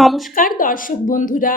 নমস্কার দর্শক বন্ধুরা,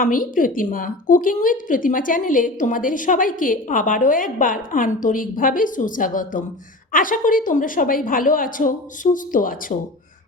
আমি প্রতিমা কুকিং উইথ প্রতিমা চ্যানেলে তোমাদের সবাইকে আবারও একবার আন্তরিকভাবে সুস্বাগতম। আশা করি তোমরা সবাই ভালো আছো, সুস্থ আছো।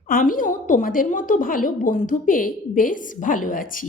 আমিও তোমাদের মতো ভালো বন্ধু পেয়ে বেশ ভালো আছি।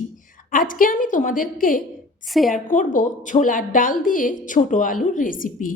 আজকে আমি তোমাদেরকে শেয়ার করব ছোলার ডাল দিয়ে ছোট আলুর রেসিপি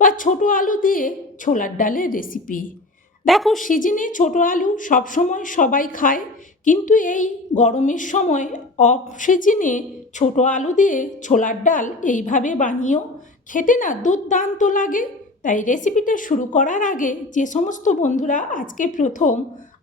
বা ছোট আলু দিয়ে ছোলার ডালের রেসিপি দেখো সিজনে ছোট আলু সবসময় সবাই খায়, কিন্তু এই গরমের সময় অফ সিজনে ছোটো আলু দিয়ে ছোলার ডাল এইভাবে বানিয়েও খেতে না দুর্দান্ত লাগে। তাই রেসিপিটা শুরু করার আগে যে সমস্ত বন্ধুরা আজকে প্রথম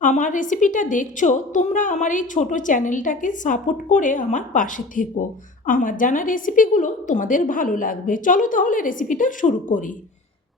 আমার রেসিপিটা দেখছ, তোমরা আমার এই ছোট চ্যানেলটাকে সাপোর্ট করে আমার পাশে থেকো। আমার জানা রেসিপিগুলো তোমাদের ভালো লাগবে। চলো তাহলে রেসিপিটা শুরু করি।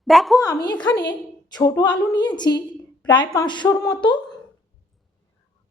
দেখো আমি এখানে ছোট আলু নিয়েছি প্রায় পাঁচশোর মতো।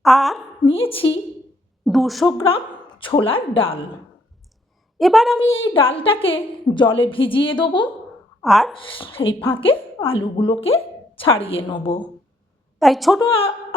আর নিয়েছি দুশো গ্রাম ছোলার ডাল। এবার আমি এই ডালটাকে জলে ভিজিয়ে দেবো আর সেই ফাঁকে আলুগুলোকে ছাড়িয়ে নেব। তাই ছোট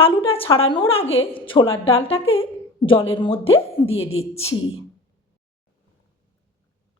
আলুটা ছাড়ানোর আগে ছোলার ডালটাকে জলের মধ্যে দিয়ে দিচ্ছি।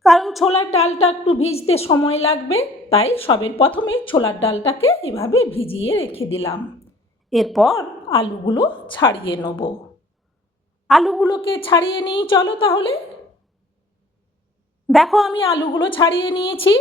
কারণ ছোলার ডালটা একটু ভিজতে সময় লাগবে। তাই সবের প্রথমে ছোলার ডালটাকে এভাবে ভিজিয়ে রেখে দিলাম। এরপর আলুগুলো ছাড়িয়ে নেব। আলুগুলোকে ছাড়িয়ে নিই, চলো তাহলে। দেখো আমি আলুগুলো ছাড়িয়ে নিয়েছি।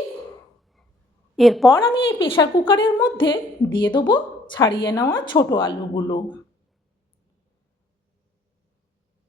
এরপর আমি এই প্রেশার কুকারের মধ্যে দিয়ে দেবো ছাড়িয়ে নেওয়া ছোট আলুগুলো।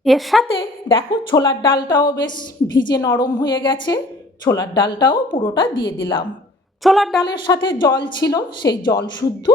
এর সাথে দেখো ছোলার ডালটাও বেশ ভিজে নরম হয়ে গেছে। ছোলার ডালটাও পুরোটা দিয়ে দিলাম। ছোলার ডালের সাথে জল ছিল, সেই জল শুদ্ধ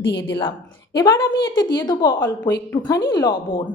দিয়ে দিলাম। এবার আমি এতে দিয়ে দেবো অল্প একটুখানি লবণ।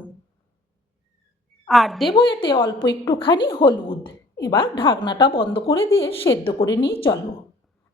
আর দেবো এতে অল্প একটুখানি হলুদ। এবার ঢাকনাটা বন্ধ করে দিয়ে সেদ্ধ করে নিয়ে চলো।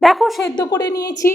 দেখো, সেদ্ধ করে নিয়েছি।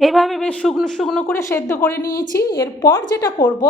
এভাবে বেশ শুকনো শুকনো করে সেদ্ধ করে নিয়েছি। এরপর যেটা করব,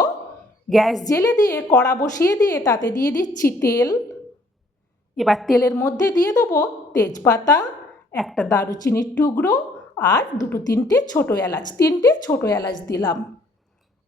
গ্যাস জেলে দিয়ে, কড়া বসিয়ে দিয়ে, তাতে দিয়ে দিচ্ছি তেল। এবার তেলের মধ্যে দিয়ে দেবো তেজপাতা একটা দারুচিনির টুকরো আর দুটো তিনটে ছোটো এলাচ, তিনটে ছোটো এলাচ দিলাম।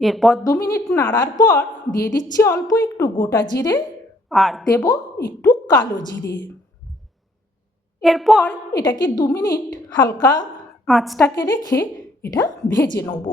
এরপর দু মিনিট নাড়ার পর দিয়ে দিচ্ছি অল্প একটু গোটা জিরে আর দেব একটু কালো জিরে। এরপর এটাকে দু মিনিট হালকা আঁচটাকে রেখে এটা ভেজে নেব।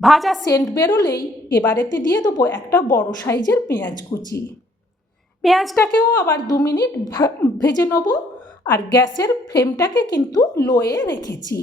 ভাজা সেন্ট বেরোলেই এবারেতে দিয়ে দেবো একটা বড় সাইজের পেঁয়াজ কুচি। পেঁয়াজটাকেও আবার দু মিনিট ভেজে নেব। আর গ্যাসের ফ্লেমটাকে কিন্তু লোয়ে রেখেছি।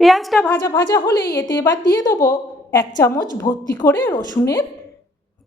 পেঁয়াজটা ভাজা ভাজা হলেই এতে এবার দিয়ে দেবো এক চামচ ভর্তি করে রসুনের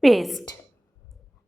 পেস্ট।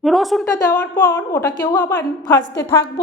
রসুনটা দেওয়ার পর ওটাকেও আবার ভাজতে থাকব।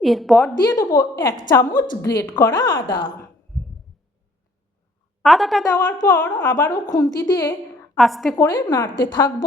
এরপর দিয়ে দেবো এক চামচ গ্রেট করা আদা। আদাটা দেওয়ার পর আবারও খুন্তি দিয়ে আস্তে করে নাড়তে থাকব।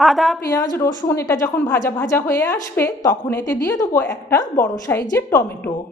আদা, পেঁয়াজ, রসুন এটা যখন ভাজা ভাজা হয়ে আসবে, তখন এতে দিয়ে দেবো একটা বড় সাইজের টমেটো।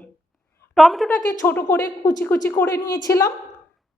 টমেটোটাকে ছোট করে কুচি কুচি করে নিয়েছিলাম।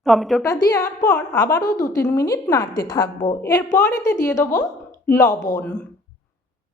টমেটোটা দেওয়ার পর আবারও দু তিন মিনিট নাড়তে থাকব। এরপর এতে দিয়ে দেবো লবণ।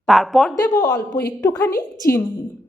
তারপর দেব অল্প একটুখানি চিনি।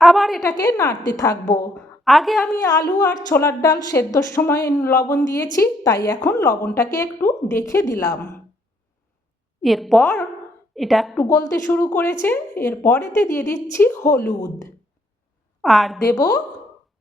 আবার এটাকে নাড়তে থাকব। আগে আমি আলু আর ছোলার ডাল সেদ্ধর সময় লবণ দিয়েছি, তাই এখন লবণটাকে একটু দেখে দিলাম। এরপর এটা একটু গলতে শুরু করেছে এরপর এতে দিয়ে দিচ্ছি হলুদ। আর দেব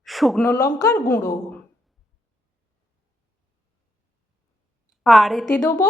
শুকনো লঙ্কার গুঁড়ো। আর এতে দেবো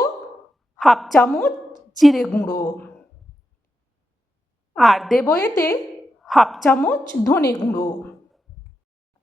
হাফ চামচ জিরে গুঁড়ো। আর দেবো এতে হাফ চামচ ধনে গুঁড়ো।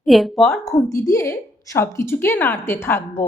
এরপর খুন্তি দিয়ে সব কিছুকে নাড়তে থাকব।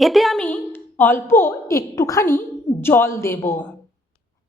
এতে আমি অল্প একটুখানি জল দেব।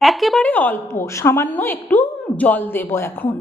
একেবারে অল্প, সামান্য একটু জল দেব এখন।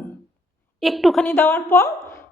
একটুখানি দেওয়ার পর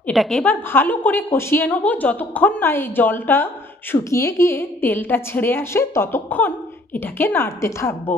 এটাকে এবার ভালো করে কষিয়ে নেব। যতক্ষণ না এই জলটা শুকিয়ে গিয়ে তেলটা ছেড়ে আসে, ততক্ষণ এটাকে নাড়তে থাকব।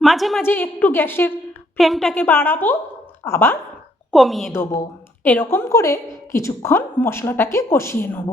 মাঝে মাঝে একটু গ্যাসের ফ্লেমটাকে বাড়াবো, আবার কমিয়ে দেবো। এরকম করে কিছুক্ষণ মশলাটাকে কষিয়ে নেব।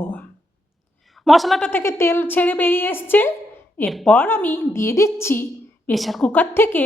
মশলাটা থেকে তেল ছেড়ে বেরিয়ে এসছে। এরপর আমি দিয়ে দিচ্ছি প্রেশার কুকার থেকে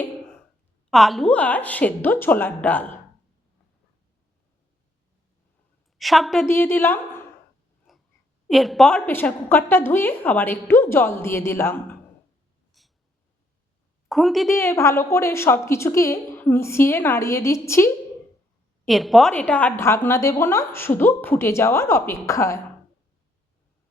আলু আর সেদ্ধ ছোলার ডাল। সবটা দিয়ে দিলাম। এরপর প্রেশার কুকারটা ধুয়ে আবার একটু জল দিয়ে দিলাম। খুন্তি দিয়ে ভালো করে সব কিছুকে মিশিয়ে নাড়িয়ে দিচ্ছি। এরপর এটা আর ঢাকনা দেব না, শুধু ফুটে যাওয়ার অপেক্ষায়।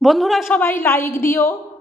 বন্ধুরা সবাই লাইক দিও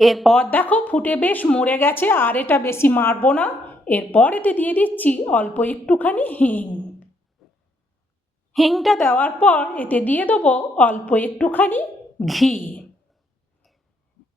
এরপর দেখো ফুটে বেশ মরে গেছে, আর এটা বেশি মারবো না। এরপর এতে দিয়ে দিচ্ছি অল্প একটুখানি হিং। হিংটা দেওয়ার পর এতে দিয়ে দেবো অল্প একটুখানি ঘি।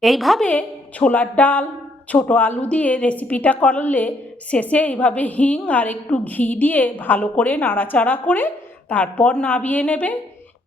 এইভাবে ছোলার ডাল, ছোট আলু দিয়ে রেসিপিটা করলে শেষে এইভাবে হিং আর একটু ঘি দিয়ে ভালো করে নাড়াচাড়া করে তারপর নাবিয়ে নেবে।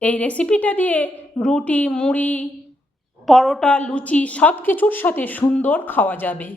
এই রেসিপিটা দিয়ে রুটি, মুড়ি পরোটা, লুচি সব কিছুর সাথে সুন্দর খাওয়া যাবে।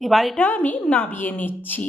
এবার এটা আমি নাবিয়ে নিচ্ছি।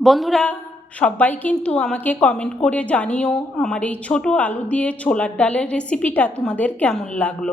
বন্ধুরা, সবাই কিন্তু আমাকে কমেন্ট করে জানিও আমার এই ছোট আলু দিয়ে ছোলার ডালের রেসিপিটা তোমাদের কেমন লাগল।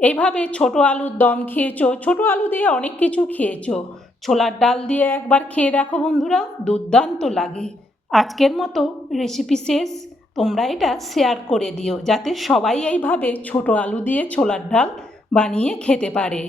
এইভাবে ছোট আলুর দম খেয়েছো, ছোট আলু দিয়ে অনেক কিছু খেয়েছো। ছোলার ডাল দিয়ে একবার খেয়ে দেখো বন্ধুরা, দুর্দান্ত লাগে। আজকের মতো রেসিপি শেষ। তোমরা এটা শেয়ার করে দিও, যাতে সবাই এইভাবে ছোট আলু দিয়ে ছোলার ডাল বানিয়ে খেতে পারে।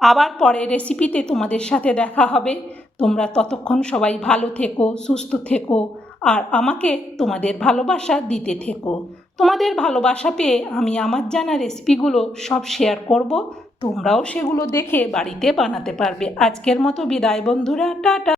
আবার পরে রেসিপিতে তোমাদের সাথে দেখা হবে। তোমরা ততক্ষণ সবাই ভালো থেকো, সুস্থ থেকো, আর আমাকে তোমাদের ভালোবাসা দিতে থেকো। তোমাদের ভালোবাসা পেয়ে আমি আমার জানা রেসিপিগুলো সব শেয়ার করব। তোমরাও সেগুলো দেখে বাড়িতে বানাতে পারবে। আজকের মতো বিদায় বন্ধুরা, টাটা!